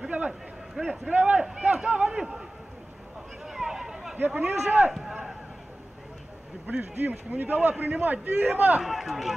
Сыгрывай, сыгрывай, сыгрывай! Да, да, вали! Дека, не езжай! Ближе, Димочка, ну не дала принимать! Дима!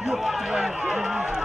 Ёб твою!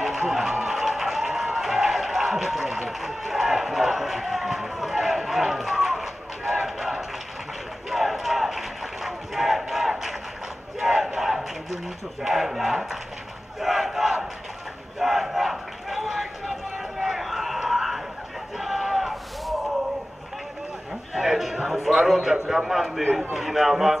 Ворота команды «Динамо»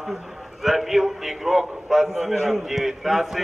забил игрок под номером 19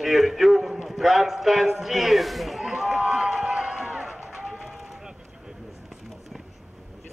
Сердюк Константин.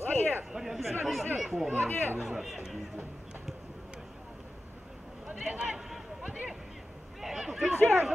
Бежи! Молодец! Встречай!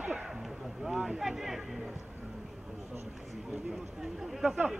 Став, став!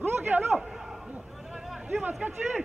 Руки, алло! Дима, отскочи!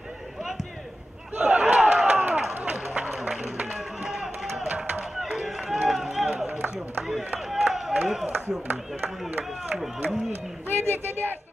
А это все, блин, такое это все, блин. Выбейте мяч!